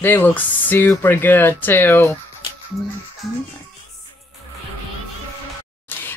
They look super good too.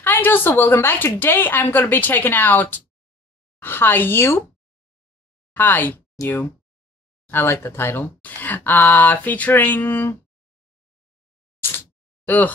Hi Angels, so welcome back. Today I'm gonna be checking out Hi-U. Hi You. I like the title. Uh featuring Ugh.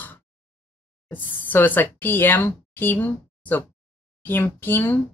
It's, so it's like PM PM. So PM PM.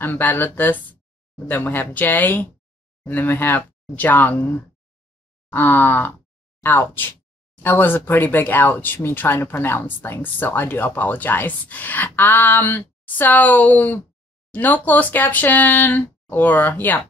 I'm bad at this. Then we have Jay and then we have Jung. Uh, ouch. That was a pretty big ouch, me trying to pronounce things, so I do apologize. Um, so, no closed caption, or, yeah,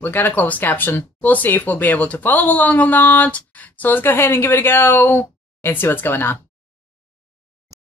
we got a closed caption. We'll see if we'll be able to follow along or not. So let's go ahead and give it a go and see what's going on.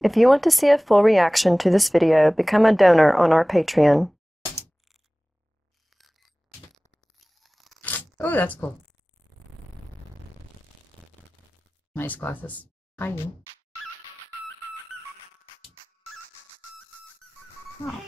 If you want to see a full reaction to this video, become a donor on our Patreon. Oh, that's cool. Nice glasses. Hi, you. Oh. Ah.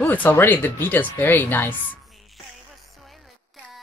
Ooh, it's already, the beat is very nice.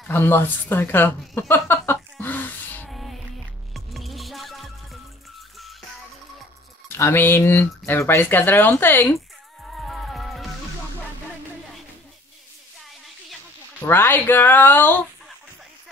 I'm not stuck up. I mean, everybody's got their own thing. Right, girl?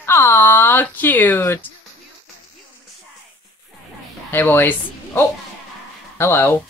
Aw, cute. Hey, boys. Oh, hello.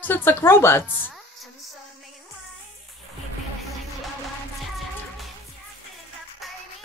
So it's like robots.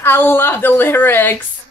I love the lyrics.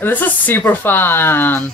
This is super fun.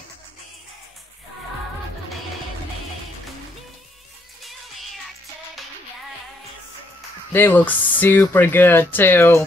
They look super good too.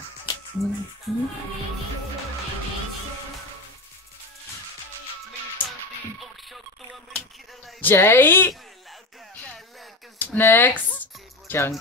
Jay. Next. Jung.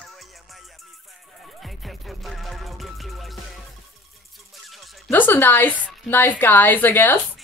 Those are nice, nice guys, I guess.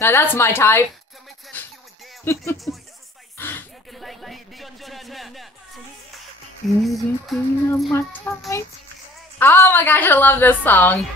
Now that's my type. Oh my gosh, I love this song.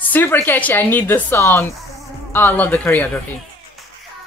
Super catchy, I need this song. Oh, I love the choreography.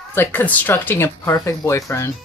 It's like constructing a perfect boyfriend.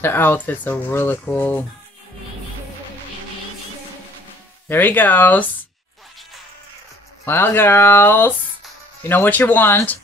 Their outfits are really cool. There he goes. Well, girls, you know what you want.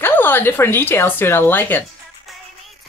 Got a lot of different details to it. I like it.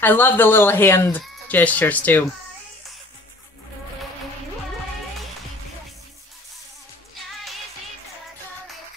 I love the little hand gestures too.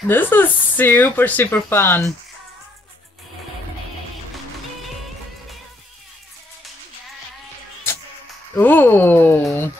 This is super, super fun. Ooh.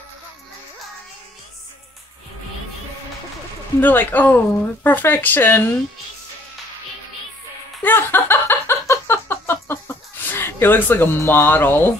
They're like, oh, perfection. he looks like a model.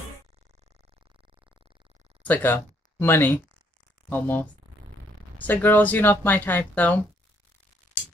It's like a money, almost. So, girls, you're not my type, though.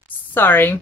Sorry.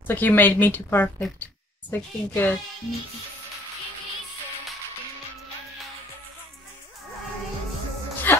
It's like you made me too perfect. It's like you're good.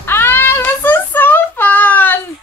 ah, this is so fun!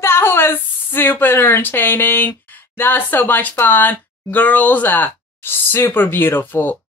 that was super entertaining. That was so much fun. Girls are super beautiful.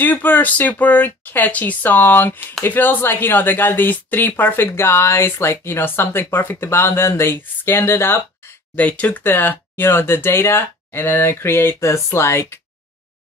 Super, super catchy song. It feels like, you know, they got these three perfect guys, like, you know, something perfect about them. They scanned it up. They took the, you know, the data and then they create this, like,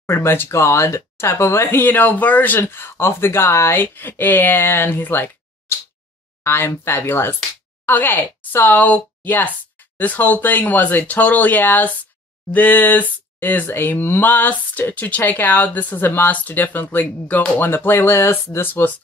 pretty much God type of a, you know, version of the guy. And he's like, I'm fabulous. Okay, so yes, this whole thing was a total yes. This is a must to check out. This is a must to definitely go on the playlist. This was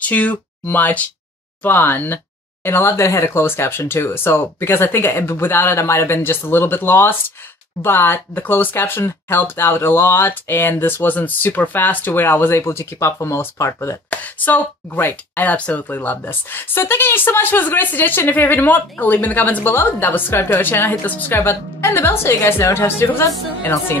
too much fun. And I love that it had a closed caption too. So, because I think without it, I might have been just a little bit lost but the closed caption helped out a lot and this wasn't super fast to where I was able to keep up for most part with it. So great. I absolutely love this. So thank you so much for this great suggestion. If you have any more, leave me in the comments below. Double subscribe to our channel, hit the subscribe button and the bell so you guys know what times to do comes up. And I'll see you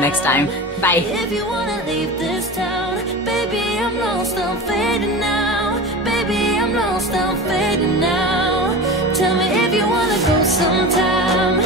next time. Bye. If you wanna leave this town, baby, I'm lost, I'm fading now. Baby, I'm lost, I'm fading now. Tell me if you wanna go sometime.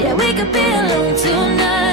Yeah, we could be alone tonight.